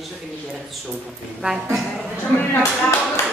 penso che mi tirate un pochino. Vai. Facciamo un applauso.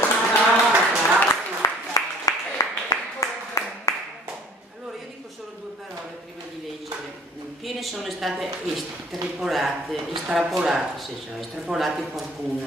Allora io dico solo due parole prima di leggere. Piene sono state estrapolate, estrapolate, se so, estrapolate qualcuna.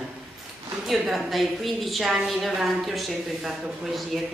Perché io da, dai 15 anni in avanti ho sempre fatto poesia,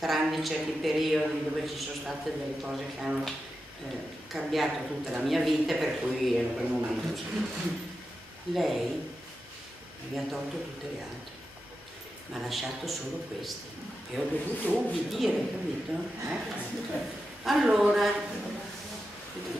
tranne certi periodi dove ci sono state delle cose che hanno eh, cambiato tutta la mia vita, per cui in quel momento. Lei mi ha tolto tutte le altre, ma ha lasciato solo queste e ho dovuto ubbidire, capito? Eh? Allora,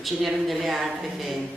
ce n'erano delle altre che...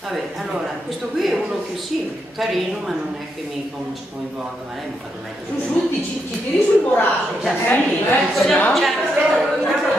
Vabbè, allora, questo qui è uno che sì, carino, ma non è che mi sconvolga, ma lei mi ha fatto mettere... Su, su, ti, ci tiri sul morale, cioè, carino, eh?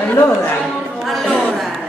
Allora, allora,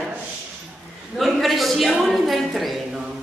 impressioni del treno.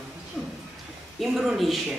Imbrunisce.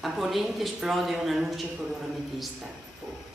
A ponente esplode una luce color ametista.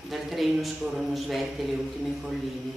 Dal treno scorrono svelte le ultime colline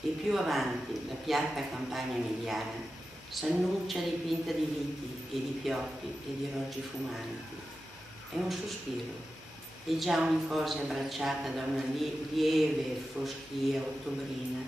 e più avanti la piatta campagna emiliana s'annuncia dipinta di viti e di pioppi e di roggi fumanti. È un sospiro e già ogni cosa abbracciata da una lieve foschia ottobrina,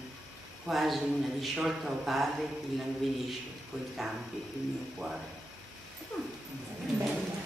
quasi una disciolta opave illanguidisce coi campi il mio cuore.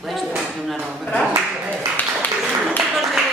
Questa è una roba. Bravo.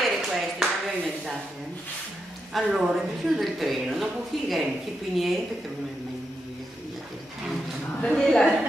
Vere queste, non le ho inventate. Eh? Allora, il più del treno, dopo chi è? Chi niente, che non è Daniela,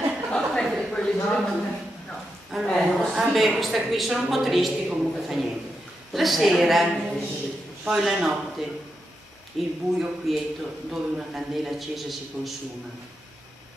allora, vabbè, questa qui sono un po' tristi, comunque fa niente. La sera, poi la notte, il buio quieto dove una candela accesa si consuma.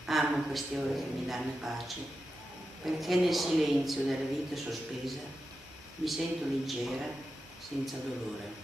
Amo queste ore che mi danno pace, perché nel silenzio della vita sospesa mi sento leggera, senza dolore.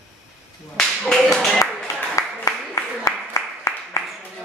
Sono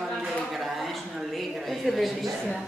allegra, eh? sono allegra. Questa è bellissima.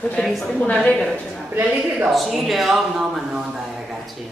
Un triste. Una allegra ce l'ha. Le allegre dopo. Sì, le ho, no, ma no, dai ragazzi,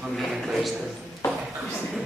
va bene questo.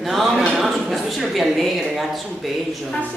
No, ma no, questi sono più allegri, ragazzi, sono peggio. Ah, sì.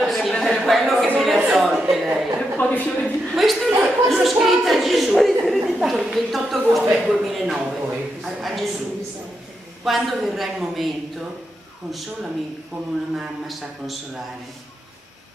Eh, sì, per quello che me le ha tolte lei. Po' di fiori di... Questa l'ho scritta a Gesù, il 28 agosto del 2009, a, a Gesù. Quando verrà il momento, consolami come una mamma sa consolare.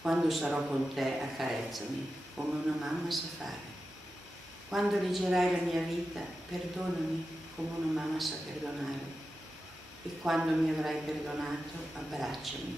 Quando sarò con te, accarezzami come una mamma sa fare. Quando leggerai la mia vita, perdonami come una mamma sa perdonare. E quando mi avrai perdonato, abbracciami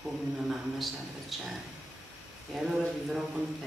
come una mamma sa abbracciare. E allora vivrò con te,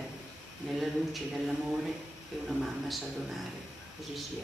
nella luce dell'amore che una mamma sa donare. Così sia.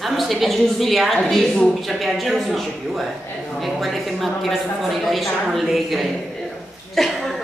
Ah, ma se piace tutti gli altri, a piangere non finisce più, eh. E quelle che mi ha tirato fuori lei sono allegre.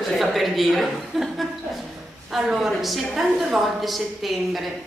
Si fa per dire. Allora, 70 volte settembre,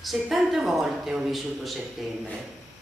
70 volte ho vissuto settembre,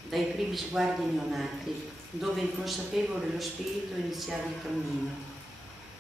dai primi sguardi neonati, dove inconsapevole lo spirito iniziava il cammino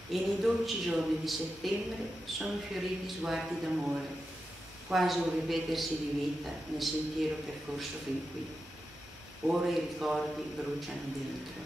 e nei dolci giorni di settembre sono fioriti sguardi d'amore, quasi un ripetersi di vita nel sentiero percorso fin qui. Ora i ricordi bruciano dentro,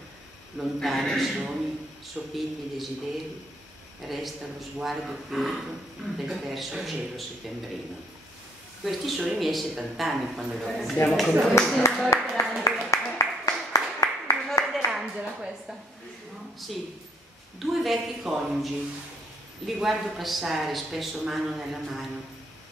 lontani sogni, sopiti desideri, resta lo sguardo quieto del terzo cielo settembrino. Questi sono i miei 70 anni quando li ho compiuti. Dell'Angela questa. Sì, Due vecchi coniugi, li guardo passare spesso mano nella mano,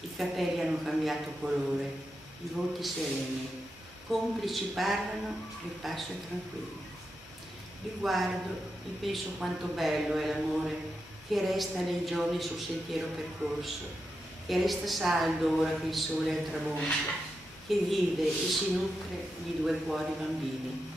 i capelli hanno cambiato colore, i volti sereni, complici parlano, il passo è tranquillo. Li guardo e penso quanto bello è l'amore che resta nei giorni sul sentiero percorso, che resta saldo ora che il sole è al tramonto, che vive e si nutre di due cuori bambini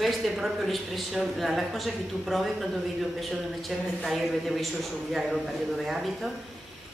questa è proprio l'espressione, la, la, cosa che tu provi quando vedi una persona di una certa età, io vedevo i suoi somigliare lontani dove abito,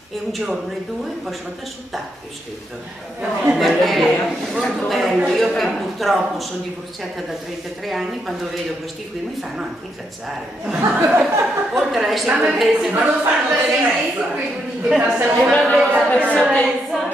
e un giorno le due poi sono andate sul tacco, ho scritto. Perché è molto bello, io che purtroppo sono divorziata da 33 anni, quando vedo questi qui mi fanno anche incazzare. Oltre a essere contenti, ma non fanno sei mesi, che passano la personalizza.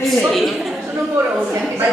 Sì. Sono morosi, anche se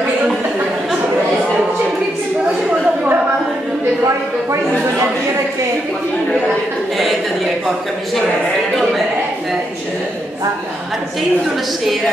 si vuole poi, poi bisogna dire che È da dire, porca miseria. Eh, cioè, Attendo la sera,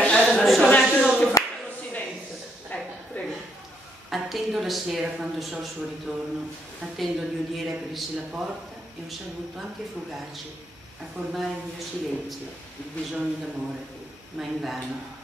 attendo la sera quando so il suo ritorno, attendo di udire aprirsi la porta e un saluto anche fugace a colmare il mio silenzio, il bisogno d'amore, ma invano.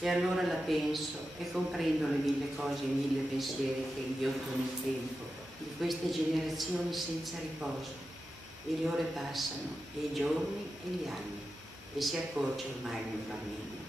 E allora la penso e comprendo le mille cose e mille pensieri che inghiotto nel tempo di queste generazioni senza riposo. E le ore passano, e i giorni e gli anni, e si accorcia ormai il mio cammino.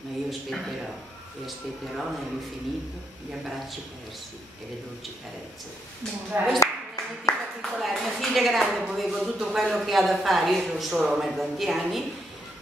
Ma io aspetterò, e aspetterò nell'infinito gli abbracci persi e le dolci carezze. Questo è un particolare. Mia figlia grande, con tutto quello che ha da fare, io sono solo ormai tanti anni,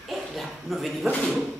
e non veniva più.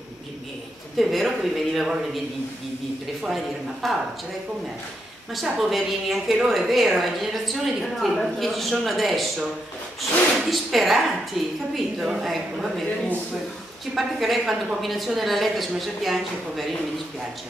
È vero che mi veniva voglia di, di, di, di telefonare e dire ma Paolo ce l'hai con me? Ma sa poverini, anche loro è vero, la generazione di, che, che ci sono adesso sono disperati, capito? Ecco, va bene, comunque. Ci pare che lei quando combinazione della lettera si è messa a piangere, poverino, mi dispiace.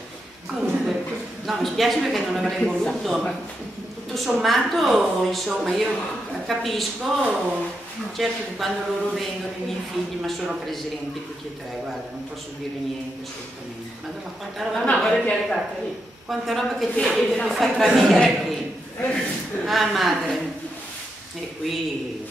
Comunque, no, mi spiace perché non avrei voluto. Tutto sommato, insomma, io capisco, certo che quando loro vengono i miei figli, ma sono presenti tutti e tre, guarda, non posso dire niente assolutamente. Ma, ma quanta roba, No, che, volete arrivate lì. quanta roba che ti, ti fa tramite qui. Ah, madre. E qui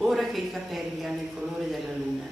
Ora che i capelli hanno il colore della luna,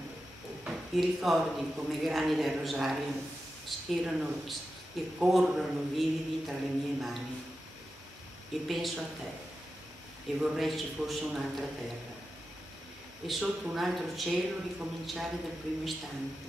i ricordi come grani del rosario schierano e corrono vividi tra le mie mani e penso a te e vorrei ci fosse un'altra terra e sotto un altro cielo ricominciare dal primo istante,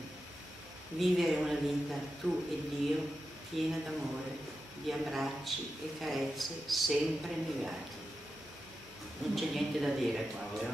vivere una vita tu e Dio piena d'amore, di abbracci e carezze sempre negati. Non c'è niente da dire qua, vero?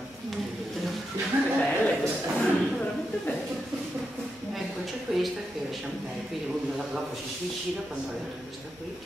Ecco, c'è questa che è la Champagne, quindi uno dopo si suicida quando ha letto questa qui.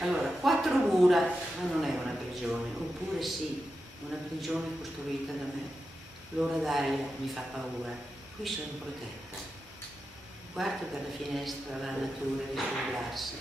Allora, quattro mura, ma non è una prigione, oppure sì, una prigione costruita da me. L'ora d'aria mi fa paura, qui sono protetta. Guardo per la finestra la natura risvegliarsi.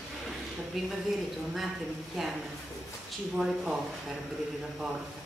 La primavera è tornata e mi chiama. Ci vuole poco per aprire la porta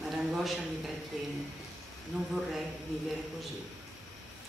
ma l'angoscia mi trattiene. Non vorrei vivere così.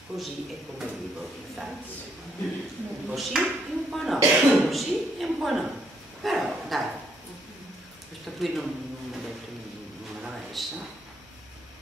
Così è come vivo, infatti. Un po' sì e un po' no, un po' sì e un po' no. Però, dai, questa qui non, non ho detto, non l'ha messa.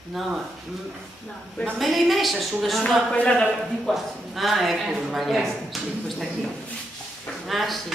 No, mm, No, ma me l'hai messa sulla No, sua... no, quella da- di qua. sì. Ah, ecco, Eh, ho sbagliato. questa. Sì, questa qui. Ah, sì.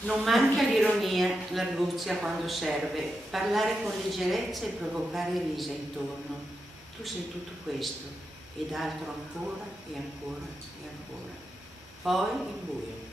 Non manca l'ironia, l'arguzia quando serve, parlare con leggerezza e provocare risa intorno. Tu sei tutto questo, ed altro ancora e ancora e ancora. Poi il buio.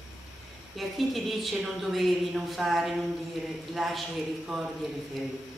E a chi ti dice non dovevi, non fare, non dire, lascia i ricordi e le ferite.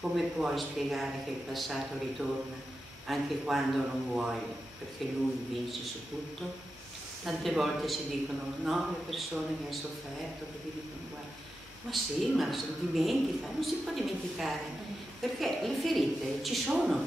Come puoi spiegare che il passato ritorna anche quando non vuoi, perché lui vince su tutto? Tante volte si dicono, no, le persone che hanno sofferto, ti dicono, guarda, ma sì, ma si dimentica, non si può dimenticare, perché le ferite ci sono,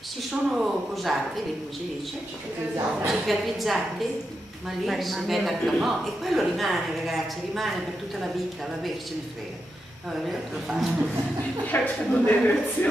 si sono posate, lì come si dice, cicatrizzate, ma lì Ma si vede anche no, e quello rimane ragazzi, rimane per tutta la vita, vabbè che ce ne frega. Vabbè, l'ho fatto. Non deve essere.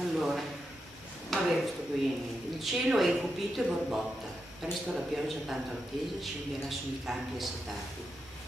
Allora, vabbè, questo qui, il cielo è incupito e borbotta, presto la pioggia tanto attesa scenderà sui campi assetati,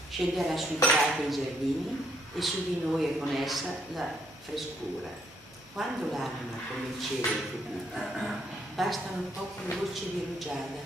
scenderà sui prati e i giardini e su di noi e con essa la frescura. Quando l'anima come il cielo è incupita, bastano poche gocce di rugiada,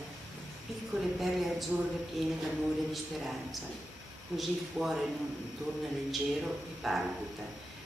piccole perle azzurre piene d'amore e di speranza, così il cuore non torna leggero e palpita.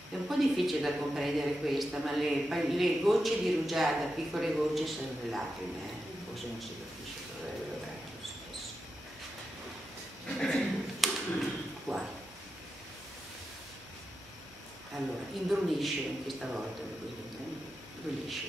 È un po' difficile da comprendere questa, ma le, le gocce di rugiada, piccole gocce, sono le lacrime, eh? forse non si capisce, però è vero spesso. Qua. Allora, imbrunisce anche stavolta, imbrunisce.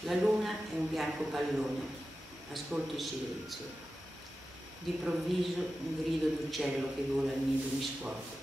La luna è un bianco pallone, ascolto il silenzio. Di provviso un grido d'uccello che vola al nido mi scuote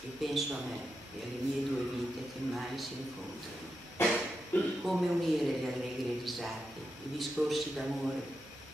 e penso a me e alle mie due vite che mai si incontrano. Come unire le allegre risate, i discorsi d'amore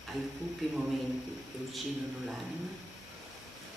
ai cupi momenti che uccidono l'anima.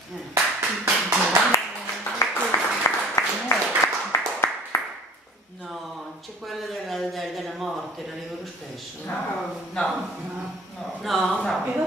Eh. No, c'è quella della, della, della morte, la leggo lo stesso. No, no, no. No? No.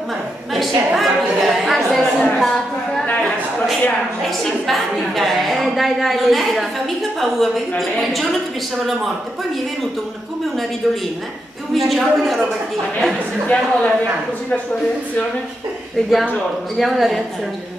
Ma, ma è simpatica, Ah, eh? sei simpatica. Dai, ascoltiamo. È simpatica, eh? Eh, dai, dai, non è, ti fa mica paura, perché quel giorno che pensavo alla morte, poi mi è venuto un- come una ridolina e un misgioco di roba bene, sentiamo la, rea- così la sua reazione. Vediamo, vediamo la reazione.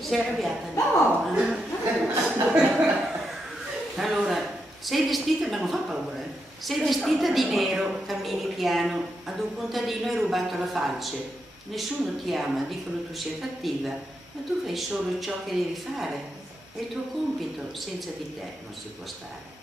Si è arrabbiata? No! allora, sei vestita, ma non fa paura, eh? Sei vestita di nero, cammini piano, ad un contadino hai rubato la falce. Nessuno ti ama, dicono tu sia cattiva, ma tu fai solo ciò che devi fare. È il tuo compito, senza di te non si può stare.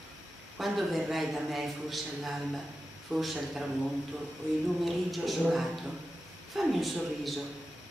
Quando verrai da me, forse all'alba, forse al tramonto o in un meriggio solato, fammi un sorriso,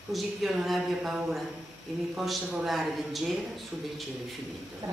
così che io non abbia paura e mi possa volare leggera su del cielo infinito. Eh,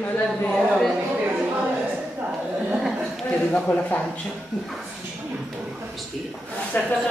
Ma davvero? che arriva con la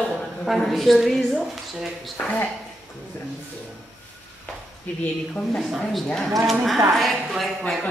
una. Fammi un sorriso. Schifo. Eh. Ti vieni con me. Ah, ecco, ecco, ecco.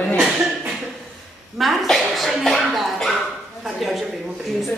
Marzo se n'è andato. Infatti oggi abbiamo preso.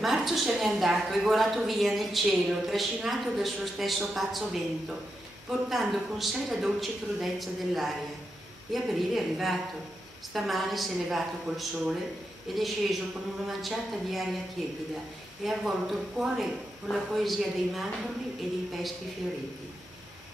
Marzo se n'è andato e volato via nel cielo, trascinato dal suo stesso pazzo vento, portando con sé la dolce crudezza dell'aria. E aprile è arrivato. Stamane si è levato col sole ed è sceso con una manciata di aria tiepida e ha avvolto il cuore con la poesia dei mandorli e dei peschi fioriti.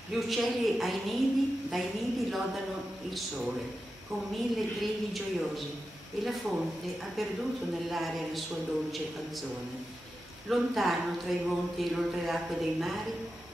Gli uccelli ai nidi, dai nidi lodano il sole con mille trilli gioiosi e la fonte ha perduto nell'aria la sua dolce canzone. Lontano tra i monti e l'oltre l'acque dei mari,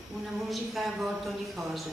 una musica ha avvolto ogni cosa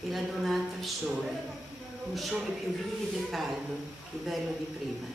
e l'ha donata il sole, un sole più vivido e caldo, più bello di prima.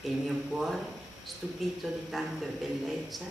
E il mio cuore, stupito di tanta bellezza,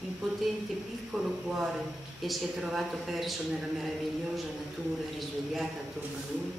impotente piccolo cuore che si è trovato perso nella meravigliosa natura risvegliata attorno a lui,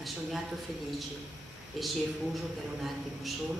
ha sognato felice e si è fuso per un attimo solo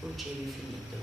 col cielo infinito.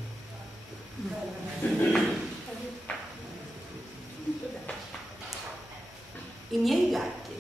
I miei gatti,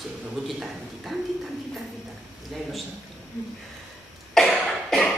sì, ne ho avuti tanti, tanti, tanti, tanti, tanti, lei lo sa.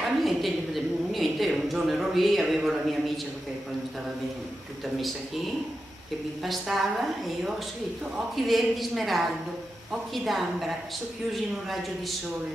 A niente, niente, un giorno ero lì, avevo la mia amica perché non stava bene tutta messa qui, che mi impastava e io ho scritto occhi verdi smeraldo, occhi d'ambra, socchiusi in un raggio di sole,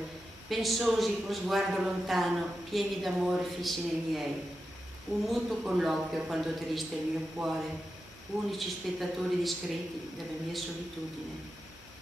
pensosi con sguardo lontano, pieni d'amore fissi nei miei. Un muto colloquio quando triste il mio cuore, unici spettatori discreti della mia solitudine.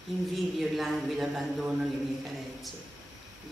Invidio il languido abbandono alle mie carezze,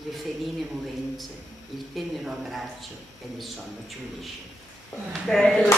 le feline movenze, il tenero abbraccio e nel sonno ci unisce. Bello.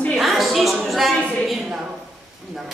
Sì, Ah sì, scusate, sì, sì. io andavo, andavo.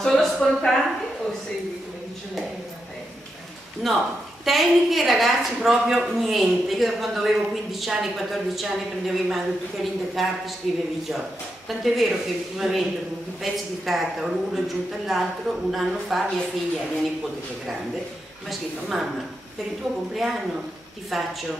Sono spontanei o segui, come dice lei, una tecnica? No, tecniche ragazzi proprio niente. Io quando avevo 15 anni, 14 anni prendevo in mano tutte le linte carte e scrivevi i giochi. Tant'è vero che ultimamente con i pezzi di carta l'uno aggiunto all'altro, un anno fa mia figlia, mia nipote che è grande, mi ha scritto mamma, per il tuo compleanno ti faccio,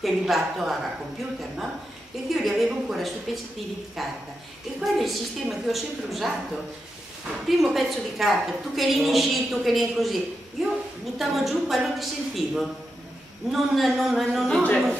te li batto a computer, no? Perché io li avevo ancora sui pezzettini di carta e quello è il sistema che ho sempre usato. Il primo pezzo di carta, tu che lì sci, tu che lì così, io buttavo giù quello che sentivo. Non, non, non, non-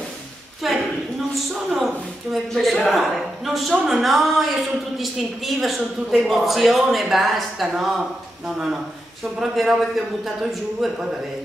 cioè, non sono, cioè, non sono, non sono, no, io sono tutta istintiva, sono tutta emozione, basta, no, no, no, no, sono proprio robe che ho buttato giù e poi vabbè,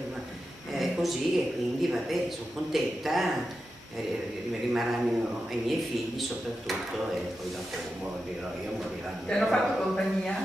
è così e quindi vabbè, sono contenta, eh, rimarranno ai miei figli soprattutto e poi dopo morirò, io morirò. Ti hanno fatto compagnia?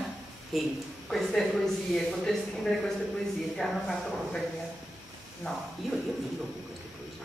Sì, Queste poesie, poter scrivere queste poesie, ti hanno fatto compagnia? No. io, io vivo con queste poesie.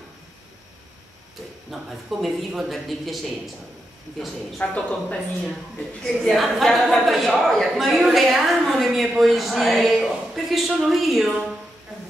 Cioè, No, ma come vivo da, in che senso? In che senso? Fatto compagnia. Che ti ti fatto compagnia. Ma io le amo le mie poesie, Ah, ecco. perché sono io.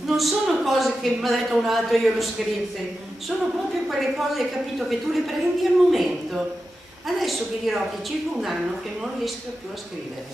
non sono cose che mi ha detto un altro e io l'ho scritte, sono proprio quelle cose, hai capito, che tu le prendi al momento. Adesso vi dirò che circa un anno che non riesco più a scrivere.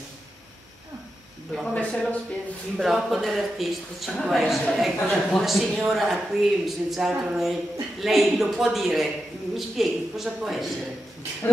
Come se lo spieghi. il blocco dell'artista ci può essere. Ecco, la, la signora a cui senz'altro lei, lei lo può dire. Mi spieghi cosa può essere? No,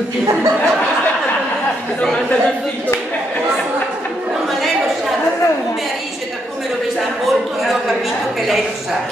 ma lei lo sa, da come Arise, da come l'ho vista molto, io ho capito che lei lo sa.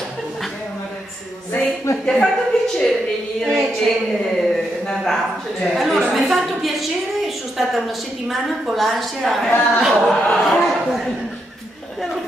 Sì, ti ha fatto piacere venire e eh, narrarcene. Allora, mi ha fatto piacere, sono stata una settimana con l'ansia.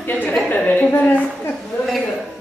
Piacere per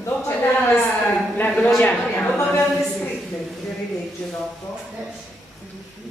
Dopo C'è la- la Gloriana. Dopo averle scritte, le rilegge dopo.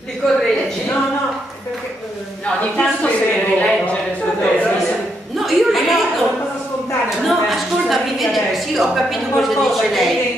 Li correggi? No, no, perché... No, di tanto si deve rileggere tesi. No, io le leggo. una cosa spontanea. No, ascolta, mi vedi, sì, ho capito cosa dice lei.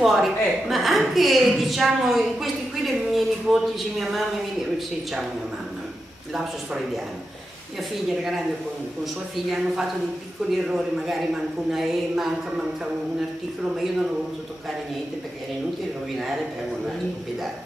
Fuori. Eh. Ma anche, diciamo, in questi qui le mie nipoti, mia mamma mia sì, ciao mia mamma, lapsus freudiano. Mia figlia era grande con, con sua figlia, hanno fatto dei piccoli errori, magari manca una E, manca, manca un articolo, ma io non ho voluto toccare niente perché era inutile rovinare per una stupidata.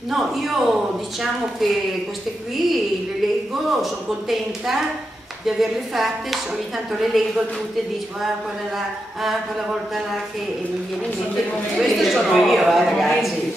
No, io diciamo che queste qui le leggo, sono contenta di averle fatte, ogni tanto le leggo tutte e dico ah quella là, ah quella volta là che e mi viene in mente, queste sono io eh, ragazzi.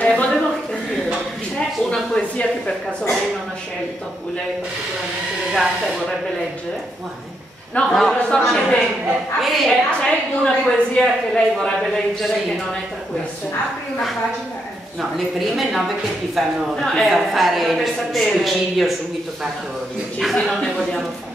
Eh, volevo chiederlo, c'è una poesia che per caso lei non ha scelto, a cui lei è particolarmente legata e vorrebbe leggere? Quale? No, No, non lo sto chiedendo. eh, Eh, C'è una poesia che lei vorrebbe leggere Sì. che non è tra queste? Apri una pagina. Eh. No, le prime no perché ti fanno, No, ti eh, fanno fare il sapere. suicidio subito fatto. Ci sì, non ne vogliamo fare.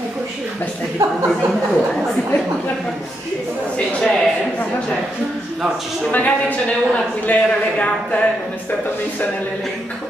Ecco. Basta Se c'è, se c'è. No, ci sono. Magari ce n'è una a cui lei era legata e non è stata messa nell'elenco.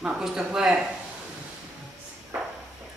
Ma questa qua è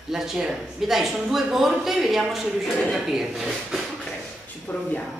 la cera. Dai, sono due corte, vediamo se riuscite a capirle. Ok, ci proviamo.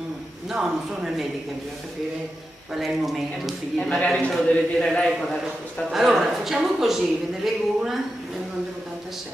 Mm, No, non sono mediche, bisogna capire qual è il momento. figli E di- magari ce lo deve dire lei qual era stata Allora, facciamo così, ve ne leggo una del 86.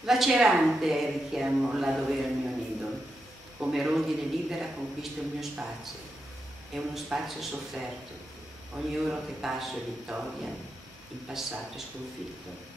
Lacerante è richiamo là dove era il mio nido, come rondine libera conquisto il mio spazio. È uno spazio sofferto, ogni ora che passo è vittoria, il passato è sconfitto.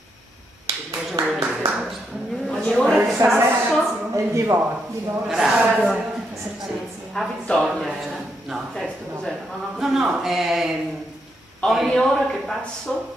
Che cosa vuol dire questo? Ogni ora che passo È il divorzio. Bravo. A vittoria era. No, testo cos'era? No, no. no, no, è... Ogni ora che passo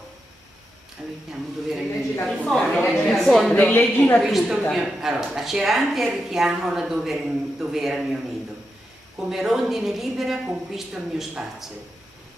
Richiamo dove era il mio Rileggila In fondo. Rileggila Questo tutta. Allora, lacerante è il richiamo là dove, dove era il mio nido. Come rondine libera conquisto il mio spazio.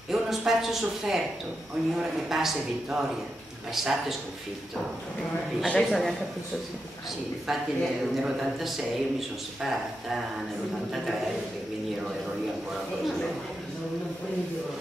È uno spazio sofferto, ogni ora che passa è vittoria, passato è sconfitto. Capisci? Adesso ne ha capito sì. Sì, infatti nel- nell'86 io mi sono separata, nell'83, quindi ero, ero lì ancora con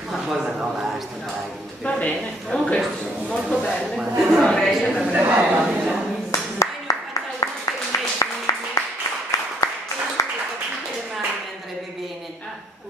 Ma poi no, basta, dai. va bene. Comunque molto bene.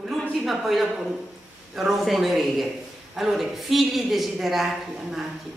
L'ultima poi dopo rompo Sì. le righe. Allora, figli desiderati, amati,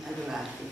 adorati,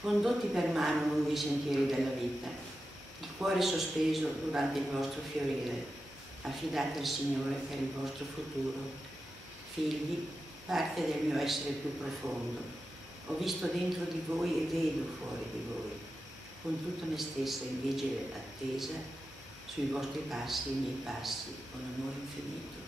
condotti per mano lunghi sentieri della vita, il cuore sospeso durante il vostro fiorire, affidate al Signore per il vostro futuro. Figli, parte del mio essere più profondo. Ho visto dentro di voi e vedo fuori di voi, con tutta me stessa in vigile attesa sui vostri passi e i miei passi, con amore infinito.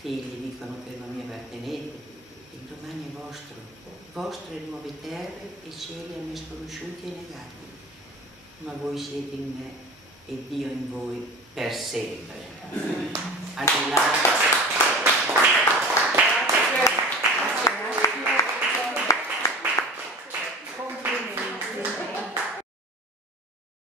Figli dicono che non mi appartenete, il domani è vostro, vostre nuove terre e cieli a me sconosciuti e negati. Ma voi siete in me e Dio in voi per sempre. Là